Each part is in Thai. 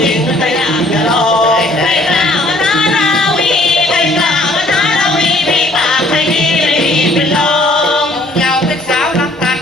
หญิงรกล่าวนาราวีไปกล่าวนาราวีมีปากไม่ดีไม่ดีเป็นรองยาเป็นสาวลำตัด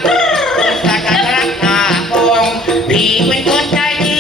สาการรักหน้าโกงพี่เป็นคนใจดี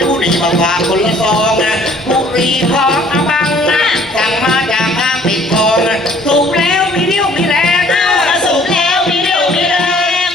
ดูดีมาฝากคนลองนะบุรีทองเอาบังนะสั่งมาจากห้างปิดทองสูบแล้วมีเรี่ยวมีแรงนะสูแล้วมีเรี่ยวมีแรง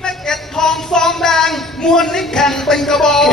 แม่เก็ทองฟองดงมวนนี่แข่งเป็นกระบอก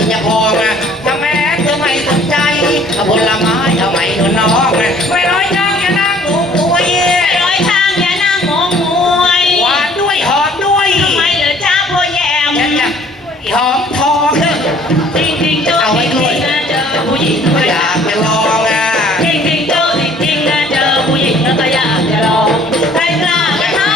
ถึงจะพอมาจะแม้เธอไม่สนใจผลไม้เอไมหนุนน้องไม่น้อยใจ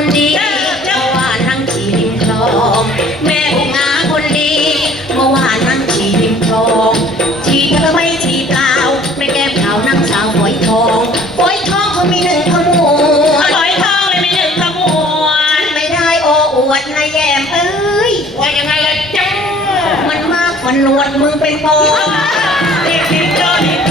Bondi.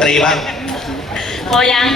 ตรีบ้าง พอยัง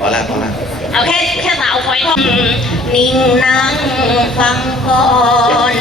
พอแล้วพอแล้วเอาแค่แค่สาวพอยนิ่งนั่งฟังก่อน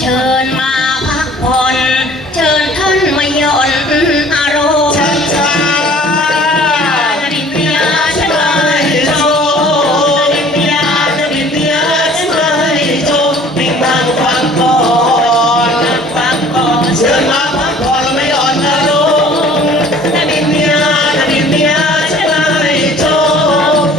เชิญมาพักผ่อน เชิญท่านมาย่อน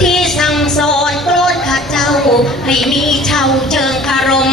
ที่สั่งสอนโกรธข้าเจ้า ให้มีเชาวเจิงคารม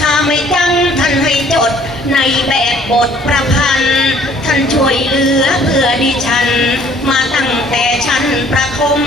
ถ้าไม่ดังท่านให้จดในแบบบทประพันธ์ ท่านช่วยเหลือเพื่อดิฉัน มาตั้งแต่ชั้นประคม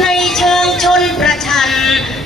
ในเชิงชนประชัน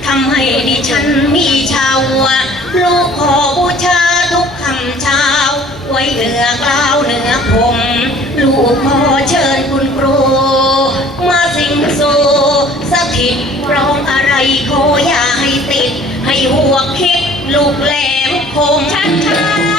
ทำให้ดิฉันมีชาวลูกขอบูชาทุกคำเช้า ไว้เหนือกล้าวเหนือผม ลูกขอเชิญคุณครู โคอย่าให้ติด ให้หัวคิดลูกแหลมคมชัดชั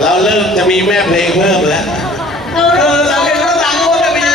เราเริ่มจะมีแม่เพลงเพิ่มแล้ว เออเราเป็นพระสังฆ์ก็จะไปย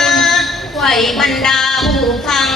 ไหวบรรดาผู้ฟัง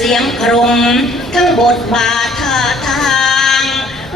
เสียงครมทั้งบทบาทท่าทาง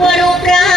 ว่ารูปร่า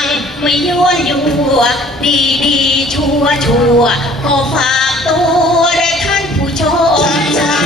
งไม่ย้วนยั่วดีดีชัวชัวก็ฝากตัวและท่านผู้ชม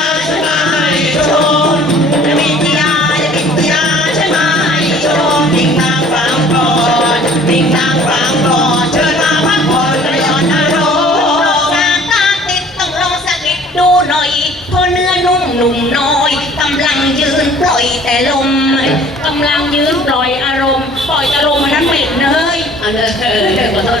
เอาเลยเธอเลิกขอโทษ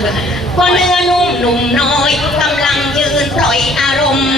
พอเนื้อนุ่มหนุ่มน้อยกำลังยืนปล่อยอารมณ์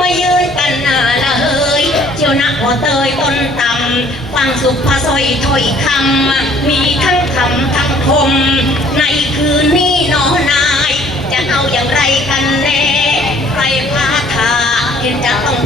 มายืนกันหนาละเฮยเจียวนักหัวเตยต้นต่ำฟังสุภาษอยถ้อยคำมีทั้งคำทั้งคม ในคืนนี้หนอนาย จะเอาอย่างไรกันแน่ใครพาทาเห็นจะต้อง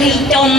นให้จม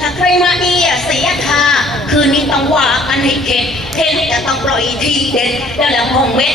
ถ้าใครมาเอียเสียท่าคืนนี้ต้องว่ากันให้เข็ดเท่นจะต้องปล่อยทีเด็ดแล้วแหล้วพงเม็ด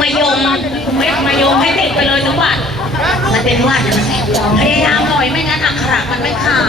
มายมเม็ดมายมให้ติดไปเลยทั้งวันมันเป็นว่านะมันแสบร้องพยายามหน่อยไม่งั้นอักขระมันไม่ขาด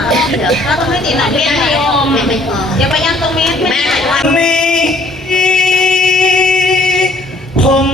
เราต้องให้ติดหนักเรียนนะโยมไม่ไม่พอย่าไปยันตรงนี้แม่วาดนี้ผม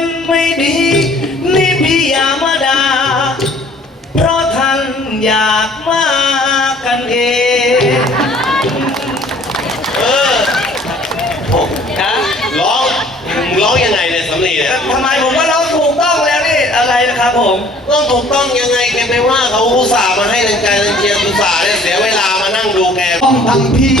ผมต้องถูกต้องยังไงแกไปว่าเขาอุตส่าห์มาให้แรงใจแรงเชียร์อุตส่าห์เนี่ยเสียเวลามานั่งดูแกต้องทั้งพี่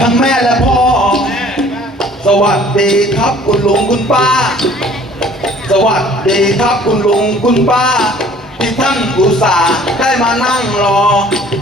ทั้งแม่และพ่อ สวัสดีครับคุณลุงคุณป้า สวัสดีครับคุณลุงคุณป้า ที่ท่านอุตส่าห์ได้มานั่งรอ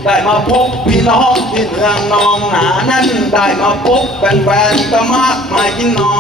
ได้มาพบพี่น้องที่เมืองนองหนานั่นได้มาพบแฟนๆก็มากมายกินหนอ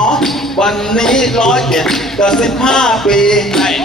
วันนี้ร้อยเจ็ดกับสิบห้าปี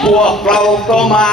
พวกเราก็มา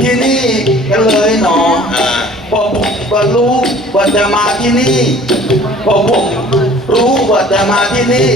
ที่นี่กันเลยหนออ่าพอผมก็รู้ว่าจะมาที่นี่พอผม รู้ว่าจะมาที่นี่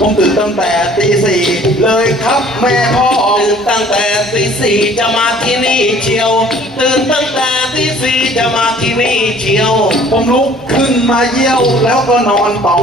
ผมตื่นตั้งแต่ตีสี่เลยครับแม่พ่อตื่นตั้งแต่ตีสี่จะมาที่นี่เชียว ตื่นตั้งแต่ตีสี่จะมาที่นี่เชียว ผมลุกขึ้นมาเยี่ยวแล้วก็นอนต่อ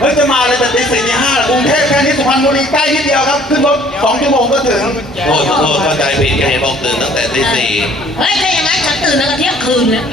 เฮ้ยจะมาเลยแต่ตีสี่ตีห้ากรุงเทพแค่นี้สุพรรณบุรีใกล้นิดเดียวครับ ขึ้นรถสองชั่วโมงก็ถึงโทษโทษเข้าใจผิดแกเห็นบอกตื่นตั้งแต่ตีสี่เฮ้ยถ้าอย่างนั้นฉันตื่นตั้งแต่เที่ยงคืนเลย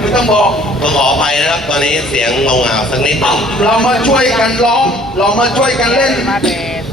ไม่ต้องบอกต้องขออภัยนะครับ ตอนนี้เสียงงงงาวสักนิดหนึงเรามาช่วยกันร้อง เรามาช่วยกันเล่น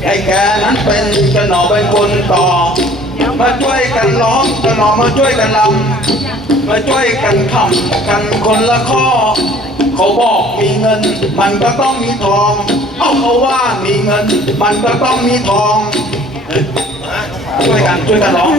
ไอ้แกนั้นเป็นกระหนอเป็นคนต่อ มาช่วยกันร้องกระหนอมาช่วยกันรำมาช่วยกันทำกันคนละข้อ เขาบอกมีเงิน มันก็ต้องมีทอง เอาเขาว่ามีเงิน มันก็ต้องมีทองช่วยกันช่วยกันร้อง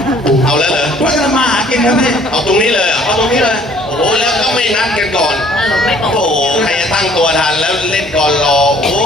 เอาแล้วเหรอช่วยกันมาหากินครับพี่เอาตรงนี้เลยเหรอเอาตรงนี้เลย โอ้โหแล้วก็ไม่นัดกันก่อน เออไม่บอกโอ้โหใครจะตั้งตัวทันแล้วเล่นก่อนรอ โอ้โห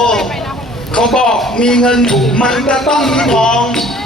เขาบอกมีเงินมันก็ต้องมีทอง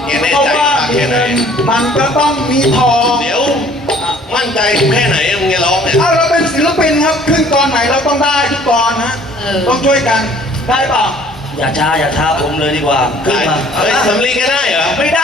แกแน่เพราะใจว่าปากมีแค่ไหนเงินมันก็ต้องมีทองเดี๋ยวมั่นใจแค่ไหนมึงจะร้องเนี่ยเอาเราเป็นศิลปินครับขึ้นตอนไหนเราต้องได้ทุกตอนนะเออ ต้องช่วยกันได้เปล่าอย่าช้าอย่าท้าผมเลยดีกว่าขึ้นมาเฮ้ยสำลีก็ได้เหรอ ไม่ได้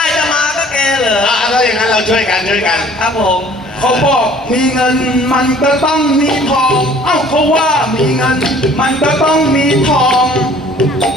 จะมาก็แก เหรออะถ้าอย่างนั้นเราช่วยกันช่วยกัน ครับผม เขาบอกมีเงินมันก็ต้องมีทอง เอ้าเขาว่ามีเงิน มันก็ต้องมีทอง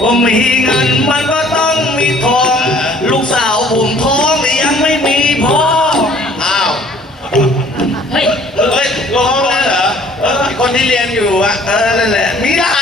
ผมมีเงินมันก็ต้องมีทอง ลูกสาวผมท้องแต่ยังไม่มีพ่อ อ้าวเฮ้ยเฮ้ยลงห้องแล้วเหรอเออคนที่เรียนอยู่อะเออนั่นแหละมีทห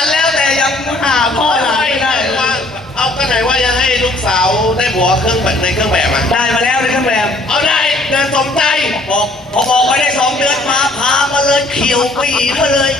สาวได้ผัวเครื่องแบบในเครื่องแบบอะได้มาแล้วในเครื่องแบบ เอาได้เดินสมใจบอกพอบอกไว้ได้สองเดือนมาพามาเลยเขียวปีมาเลย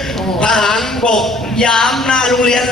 ทหารบกยามหน้าโรงเรียน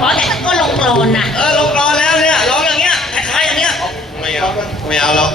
ขอแต่ก็ลงโกลนนะเออลงรอแล้วเนี่ยร้องอย่างเงี้ยคล้ายๆอย่างเงี้ยไม่เอาไม่เอาแล้ว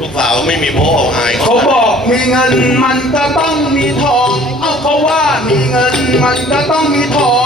ลูกสาวไม่มีพ่ออายเขาบอกมีเงินมันก็ต้องมีทอง เอ้าเขาว่ามีเงินมันก็ต้องมีทอง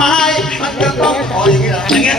ไม้ มันก็ต้องขออย่างนี้เหรออย่างเงี้ย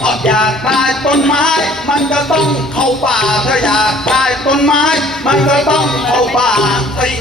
เอาอยากได้ต้นไม้ มันก็ต้องเข้าป่าถ้าอยากได้ต้นไม้มันก็ต้องเข้าป่าเฮ้ย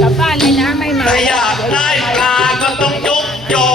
กลับบ้านเลยนะไม่มาถ้าอยากได้ปลาก็ต้องยกยอ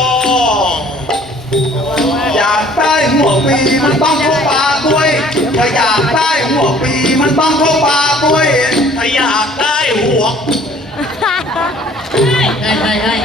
อยากได้หัวปีมันต้องเข้าป่าด้วยถ้าอยากได้หัวปีมันต้องเข้าป่าด้วยถ้าอยากได้หัว เฮ้ยเฮ้ยเฮ้ย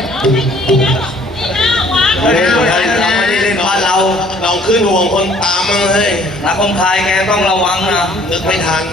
เฮ้ยเฮ้ยเราไม่ได้เล่นบ้านเราลองขึ้นห่วงคนตามมาเฮ้ยนักคมคายแกต้องระวังนะนึกไม่ทัน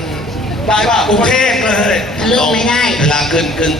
ได้ป่ะอุเทกเลยทะลึ่งไม่ได้ เวลาขึ้นขึ้น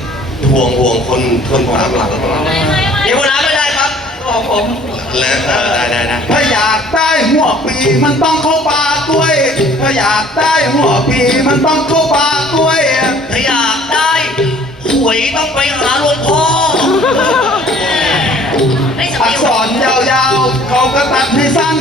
ห่วงห่วงคนคนตามหลังเดี๋ยวเวลาไม่ได้ครับบอกผมและเออได้ได้ได้ถ้าอยากได้หัวปีมันต้องเข้าป่าด้วย ถ้าอยากได้หัวปีมันต้องเข้าป่าด้วย ถ้าอยากได้หวยต้องไปหาหลวงพ่อไม่ส อัมิกวษรยาวๆ เขาก็ตัดให้สั้น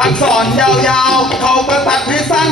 อักษรยาวๆ เขาก็ตัดให้สั้น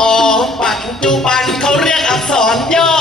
อ๋อปัจจุบันเขาเรียกอักษรย่อ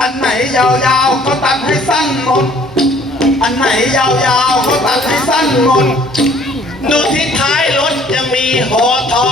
อันไหนยาวๆ เขาตัดให้สั้นหมด อันไหนยาวๆ เขาตัดให้สั้นหมด ดูที่ท้ายรถจะมีหอทอ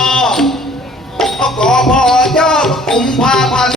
ก็กอพอเจ้ากุมภาพันธ์